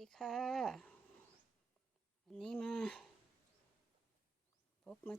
ดีค่ะวันนี้มา พบมา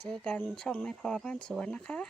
เจอกันช่องแม่พอบ้านสวนนะคะ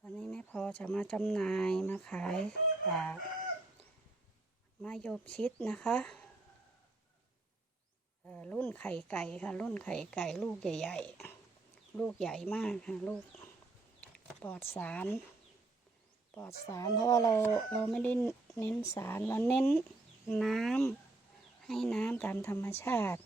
วันนี้แม่พอจะมาจำหน่ายมาขายอ่ามายมชิดนะคะรุ่นไข่ไก่ค่ะ รุ่นไข่ไก่ลูกใหญ่ๆ ลูกใหญ่มากค่ะ ลูกปลอดสารปลอดสารเพราะว่าเราเราไม่ได้เน้นสารเราเน้น น้ำให้น้ำตามธรรมชาติ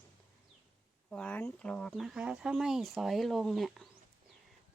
หวานกรอบนะคะ ถ้าไม่สอยลงเนี่ย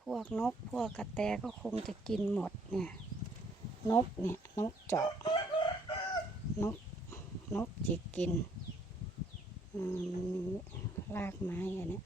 พวกนกพวกกระแตก็คงจะกินหมดเนี่ย นกเนี่ย นกเจาะ นก นกจิกกินมันมีรากไม้อันเนี้ย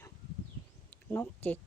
นกจิก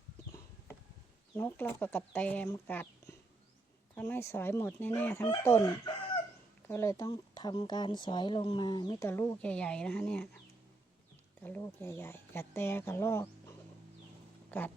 นกแล้วก็กระแตมกัด ถ้าไม่สอยหมดแน่ๆทั้งต้น ก็เลยต้องทำการสอยลงมามีแต่ลูกใหญ่ๆนะคะเนี่ยแต่ลูกใหญ่ๆกระแตกระลอกกัด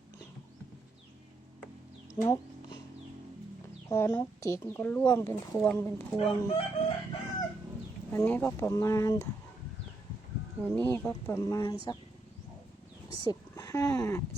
นก พอนกจิกก็ร่วงเป็นพวงเป็นพวง อันนี้ก็ประมาณอยู่นี่ก็ประมาณสักสิบห้า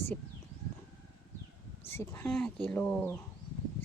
สิบสิบห้ากิโล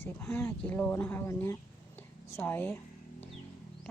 สิบห้ากิโลนะคะวันนี้สอย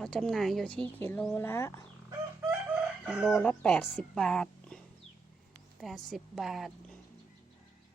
เราจำหน่ายอยู่ที่กิโลละกิโลละแปดสิบบาทแปดสิบบาท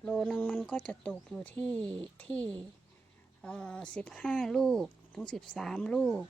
โลนึงมันก็จะตกอยู่ที่ที่สิบห้าลูกถึงสิบสามลูก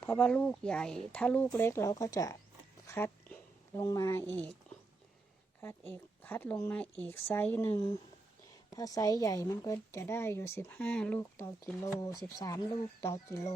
เพราะว่าลูกใหญ่ ถ้าลูกเล็กเราก็จะคัดลงมาอีก คัดอีกคัดลงมาอีกไซส์หนึ่ง ถ้าไซส์ใหญ่มันก็จะได้อยู่สิบห้าลูกต่อกิโลสิบสามลูกต่อกิโล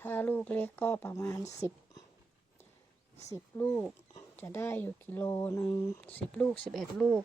ถ้าลูกเล็กก็ประมาณสิบสิบลูกจะได้อยู่กิโลหนึ่งสิบลูกสิบเอ็ดลูก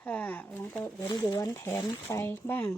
ถ้ามันก็เหวนยวนๆแถมไปบ้าง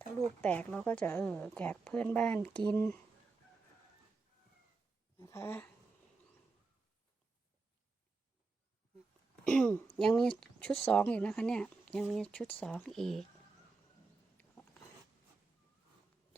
ถ้าลูกแตกเราก็จะเออแจกเพื่อนบ้านกินนะคะยังมีชุดสองอีกนะคะเนี่ย ยังมีชุดสองอีก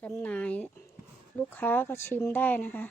จำหน่าย ลูกค้าก็ชิมได้นะคะ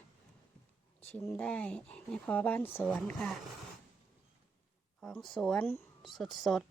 ชิมได้ไม่พอบ้านสวนค่ะ ของสวนสดสด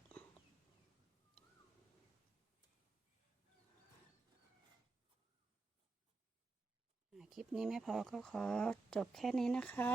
คลิปนี้ไม่พอก็ขอจบแค่นี้นะคะ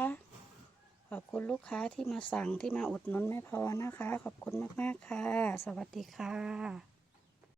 ขอบคุณลูกค้าที่มาสั่งที่มาอุดหนุนไม่พอนะคะ ขอบคุณมาก ๆ ค่ะ สวัสดีค่ะ